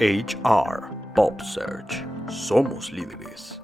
HR Pop Search. Somos líderes.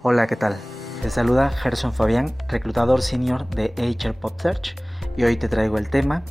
Hola, ¿qué tal? Te saluda Gerson Fabián, reclutador senior de HR Pop Search, y hoy te traigo el tema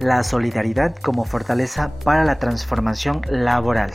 La solidaridad como fortaleza para la transformación laboral.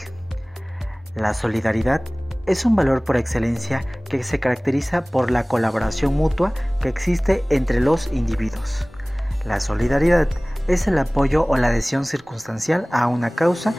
La solidaridad es un valor por excelencia que se caracteriza por la colaboración mutua que existe entre los individuos. La solidaridad el apoyo o la adhesión circunstancial a una causa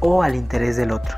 o al interés del otro.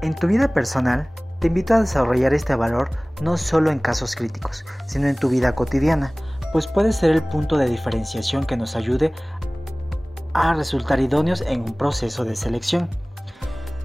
En tu vida personal, te invito a desarrollar este valor no solo en casos críticos, sino en tu vida cotidiana, pues puede ser el punto de diferenciación que nos ayude a resultar idóneos en un proceso de selección.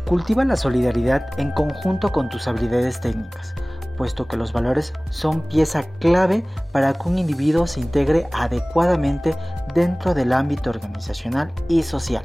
Cultiva la solidaridad en conjunto con tus habilidades técnicas, puesto que los valores son pieza clave para que un individuo se integre adecuadamente dentro del ámbito organizacional y social,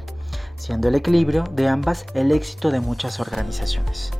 siendo el equilibrio de ambas el éxito de muchas organizaciones.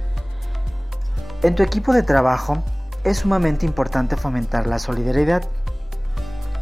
En tu equipo de trabajo es sumamente importante fomentar la solidaridad,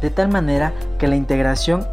de tal manera que la integración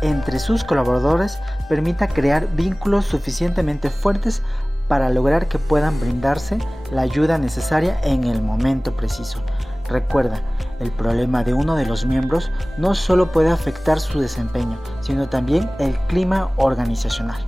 entre sus colaboradores permita crear vínculos suficientemente fuertes para lograr que puedan brindarse la ayuda necesaria en el momento preciso. Recuerda, el problema de uno de los miembros no solo puede afectar su desempeño, sino también el clima organizacional.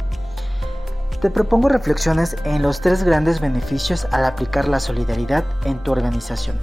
Te propongo reflexiones en los tres grandes beneficios al aplicar la solidaridad en tu organización.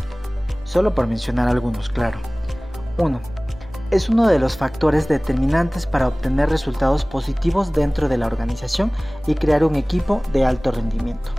Solo por mencionar algunos, claro. 1 es uno de los factores determinantes para obtener resultados positivos dentro de la organización y crear un equipo de alto rendimiento.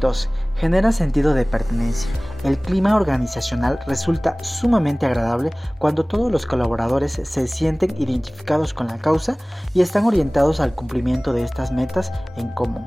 2. Genera sentido de pertenencia. El clima organizacional resulta sumamente agradable cuando todos los colaboradores se sienten identificados con la causa y están orientados al cumplimiento de estas metas en común,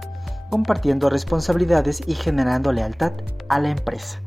compartiendo responsabilidades y generando lealtad a la empresa.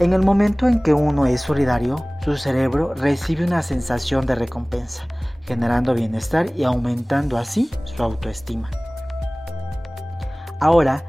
En el momento en que uno es solidario, su cerebro recibe una sensación de recompensa, generando bienestar y aumentando así su autoestima. Ahora,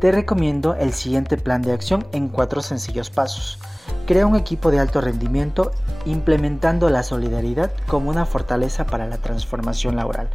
te recomiendo el siguiente plan de acción en cuatro sencillos pasos. Crea un equipo de alto rendimiento implementando la solidaridad como una fortaleza para la transformación laboral.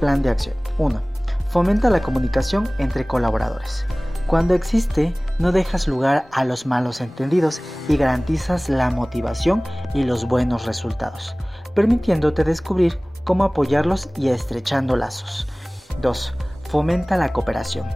Plan de acción 1. Fomenta la comunicación entre colaboradores. Cuando existe, no dejas lugar a los malos entendidos y garantizas la motivación y los buenos resultados, permitiéndote descubrir cómo apoyarlos y estrechando lazos. 2. Fomenta la cooperación.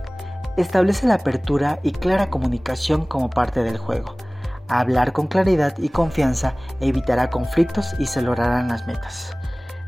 Establece la apertura y clara comunicación como parte del juego. Hablar con claridad y confianza evitará conflictos y se lograrán las metas.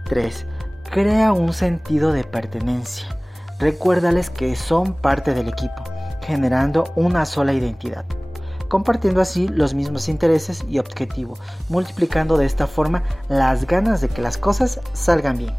3. Crea un sentido de pertenencia. Recuérdales que son parte del equipo generando una sola identidad, compartiendo así los mismos intereses y objetivos, multiplicando de esta forma las ganas de que las cosas salgan bien.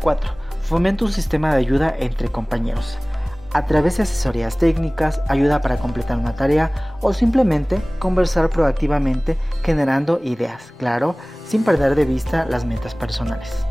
4. Fomenta un sistema de ayuda entre compañeros. A través de asesorías técnicas, ayuda para completar una tarea o simplemente conversar proactivamente generando ideas, claro, sin perder de vista las metas personales.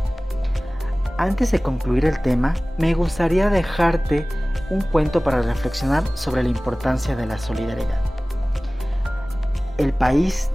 Antes de concluir el tema, me gustaría dejarte un cuento para reflexionar sobre la importancia de la solidaridad. El país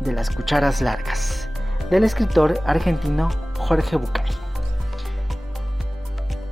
de las cucharas largas, del escritor argentino Jorge Bucay.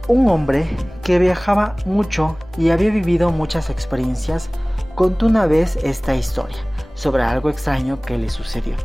Un hombre que viajaba mucho y había vivido muchas experiencias contó una vez esta historia sobre algo extraño que le sucedió.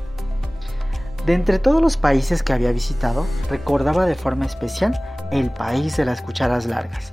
De entre todos los países que había visitado, recordaba de forma especial el país de las cucharas largas.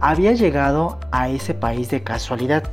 Había llegado a ese país de casualidad.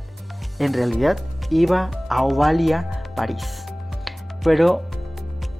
En realidad iba a Ovalia, París. Pero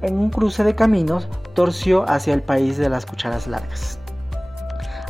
en un cruce de caminos torció hacia el país de las cucharas largas.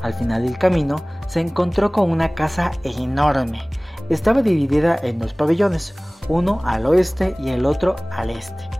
Al final del camino se encontró con una casa enorme. Estaba dividida en dos pabellones, uno al oeste y el otro al este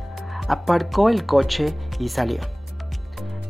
aparcó el coche y salió.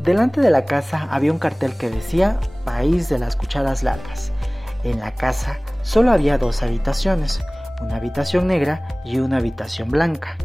Delante de la casa había un cartel que decía País de las Cucharas Largas. En la casa solo había dos habitaciones, una habitación negra y una habitación blanca.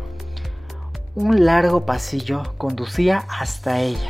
Un largo pasillo conducía hasta ella.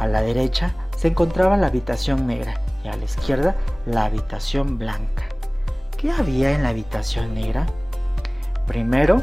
A la derecha se encontraba la habitación negra y a la izquierda la habitación blanca. ¿Qué había en la habitación negra? Primero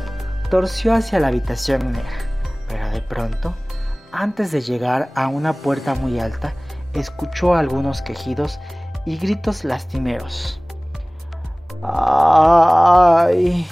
torció hacia la habitación negra pero de pronto antes de llegar a una puerta muy alta, escuchó algunos quejidos y gritos lastimeros. ¡Ay!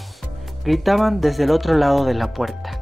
gritaban desde el otro lado de la puerta.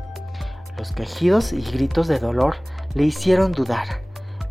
Los quejidos y gritos de dolor le hicieron dudar,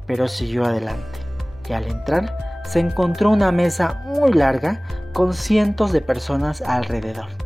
pero siguió adelante, y al entrar se encontró una mesa muy larga con cientos de personas alrededor.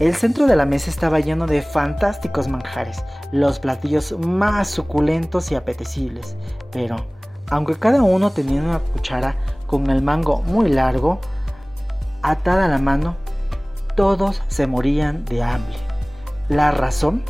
El centro de la mesa estaba lleno de fantásticos manjares, los platillos más suculentos y apetecibles, pero aunque cada uno tenía una cuchara con el mango muy largo, atada a la mano, todos se morían de hambre. La razón,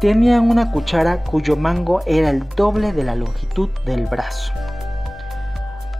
tenían una cuchara cuyo mango era el doble de la longitud del brazo.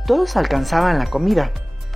Todos alcanzaban la comida,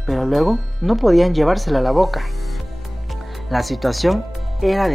pero luego no podían llevársela a la boca. La situación era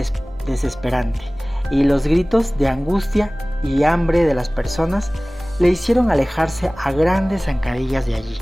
desesperante y los gritos de angustia y hambre de las personas le hicieron alejarse a grandes zancadillas de allí.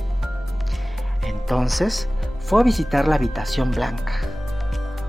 Entonces fue a visitar la habitación blanca,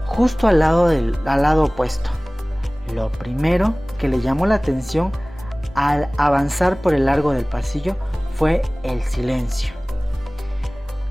justo al lado, del, al lado opuesto. Lo primero que le llamó la atención al avanzar por el largo del pasillo fue el silencio.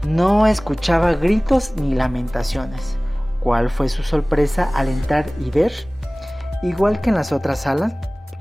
No escuchaba gritos ni lamentaciones. ¿Cuál fue su sorpresa al entrar y ver? Igual que en las otras salas,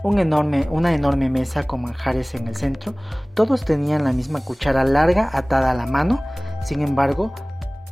una enorme mesa con manjares en el centro. Todos tenían la misma cuchara larga atada a la mano. Sin embargo,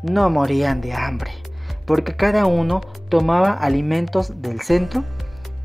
no morían de hambre, porque cada uno tomaba alimentos del centro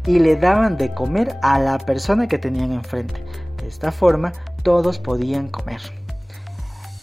y le daban de comer a la persona que tenían enfrente. De esta forma, todos podían comer.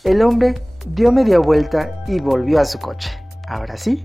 El hombre dio media vuelta y volvió a su coche. Ahora sí,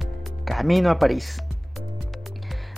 camino a París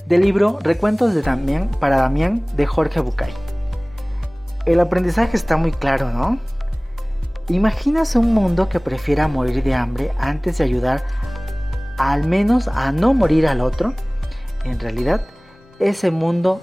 del libro Recuentos de para Damián de Jorge Bucay. El aprendizaje está muy claro, ¿no? ¿Imaginas un mundo que prefiera morir de hambre antes de ayudar al menos a no morir al otro? En realidad, ese mundo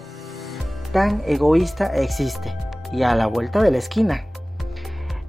tan egoísta existe y a la vuelta de la esquina.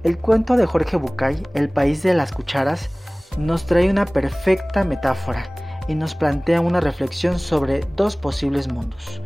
El cuento de Jorge Bucay, El país de las cucharas, nos trae una perfecta metáfora y nos plantea una reflexión sobre dos posibles mundos.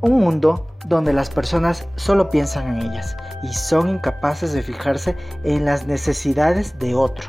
Un mundo donde las personas solo piensan en ellas y son incapaces de fijarse en las necesidades de otro.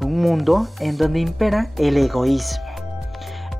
Un mundo en donde impera el egoísmo.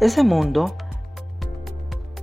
Ese mundo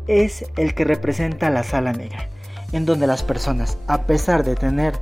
es el que representa la sala negra, en donde las personas, a pesar de tener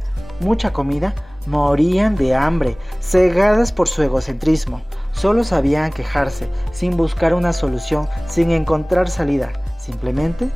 mucha comida, morían de hambre, cegadas por su egocentrismo, Solo sabían quejarse, sin buscar una solución, sin encontrar salida. Simplemente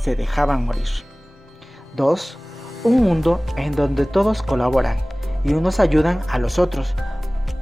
se dejaban morir. 2. Un mundo en donde todos colaboran y unos ayudan a los otros,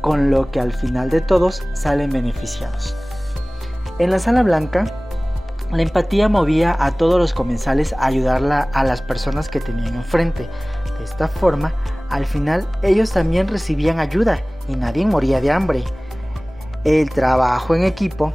con lo que al final de todos salen beneficiados. En la sala blanca, la empatía movía a todos los comensales a ayudarla a las personas que tenían enfrente. De esta forma, al final ellos también recibían ayuda y nadie moría de hambre. El trabajo en equipo,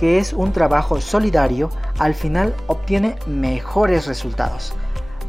que es un trabajo solidario, al final obtiene mejores resultados.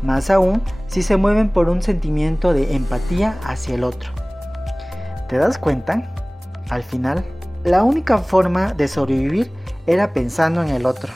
Más aún si se mueven por un sentimiento de empatía hacia el otro. ¿Te das cuenta? Al final, la única forma de sobrevivir era pensando en el otro.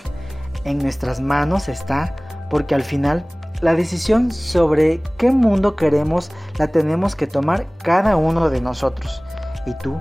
En nuestras manos está porque al final la decisión sobre qué mundo queremos la tenemos que tomar cada uno de nosotros. ¿Y tú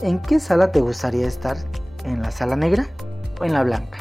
¿En qué sala te gustaría estar? ¿En la sala negra o en la blanca?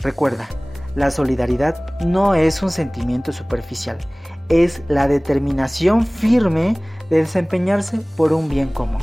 Recuerda, la solidaridad no es un sentimiento superficial, es la determinación firme de desempeñarse por un bien común.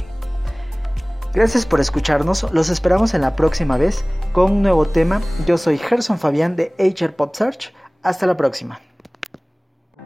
Gracias por escucharnos, los esperamos en la próxima vez con un nuevo tema. Yo soy Gerson Fabián de HR Pop Search. Hasta la próxima.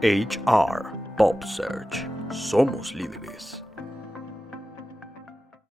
HR Pop Search. Somos líderes.